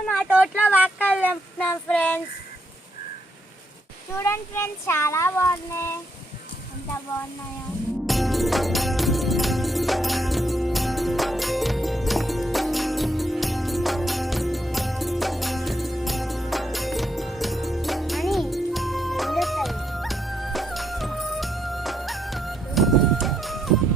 రోజు మా తోటలో వాక్కలు తెంపుతున్నాం ఫ్రెండ్స్ చూడండి ఫ్రెండ్స్ చాలా బాగున్నాయి. ఎంత బాగున్నాయో.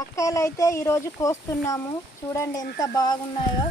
ఆకాయలు అయితే ఈరోజు కోస్తున్నాము. చూడండి ఎంత బాగున్నాయో.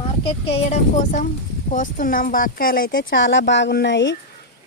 మార్కెట్కి వేయడం కోసం కోస్తున్నాం. వాక్కాయలు అయితే చాలా బాగున్నాయి.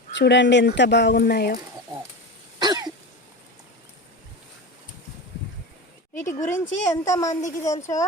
చూడండి ఎంత బాగున్నాయో. వీటి గురించి ఎంత మందికి తెలుసో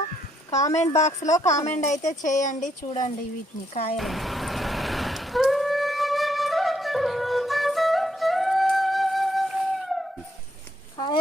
కామెంట్ బాక్స్లో కామెంట్ అయితే చేయండి. చూడండి వీటిని కాయలు.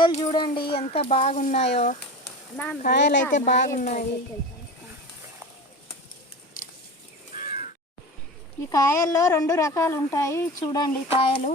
కాయలు చూడండి ఎంత బాగున్నాయో. కాయలు అయితే బాగున్నాయి. ఈ కాయల్లో రెండు రకాలు ఉంటాయి చూడండి కాయలు.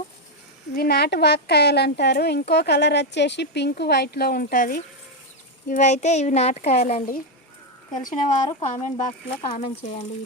ఇవి నాటు వాక్కాయలు అంటారు. ఇంకో కలర్ వచ్చేసి పింక్ వైట్లో ఉంటుంది. ఇవైతే ఇవి నాటుకాయలండి తెలిసిన వారు కామెంట్ బాక్స్లో కామెంట్ చేయండి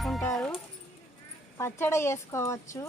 చేసుకుంటారు. పచ్చడి చేసుకోవచ్చు.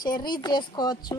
చెర్రీ చేసుకోవచ్చు.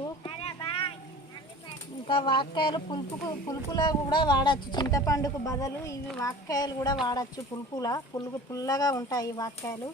ఇంకా వాక్కాయలు పులుపుకు పులుపులో కూడా వాడచ్చు. చింతపండుకు బదులు ఇవి వాక్కాయలు కూడా వాడచ్చు పులుపులా. పులుగు పుల్లగా ఉంటాయి ఈ వాక్కాయలు.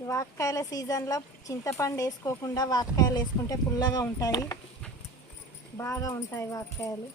ఈ వాక్కాయల సీజన్లో చింతపండు వేసుకోకుండా వాక్కాయలు వేసుకుంటే పుల్లగా ఉంటాయి. బాగా ఉంటాయి వాక్కాయలు.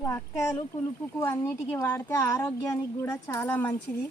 వాక్కాయలు పులుపుకు అన్నిటికీ వాడితే ఆరోగ్యానికి కూడా చాలా మంచిది.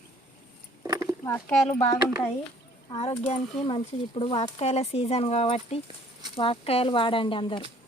వాక్కాయలు బాగుంటాయి. ఆరోగ్యానికి మంచిది. ఇప్పుడు వాక్కాయల సీజన్ కాబట్టి వాక్కాయలు వాడండి అందరూ.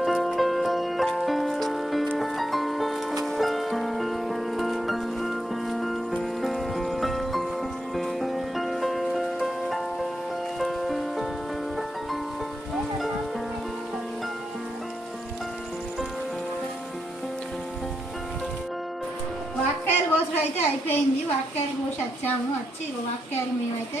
కోసడం అయితే అయిపోయింది. వాక్కాయలు కోసి వచ్చాము. వచ్చి వాక్కాయలు మేమైతే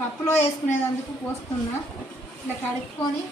పప్పులో వేసుకునేందుకు పోస్తున్నా. ఇట్లా కడుక్కొని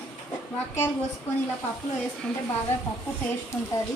వాక్కాయలు కోసుకొని ఇలా పప్పులో వేసుకుంటే బాగా పప్పు టేస్ట్ ఉంటుంది.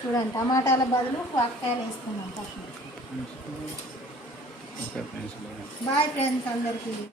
చూడండి టమాటాల బదులు వాక్కాయలు వేసుకున్నాం పప్పులో బాయ్ ఫ్రెండ్స్ అందరికీ.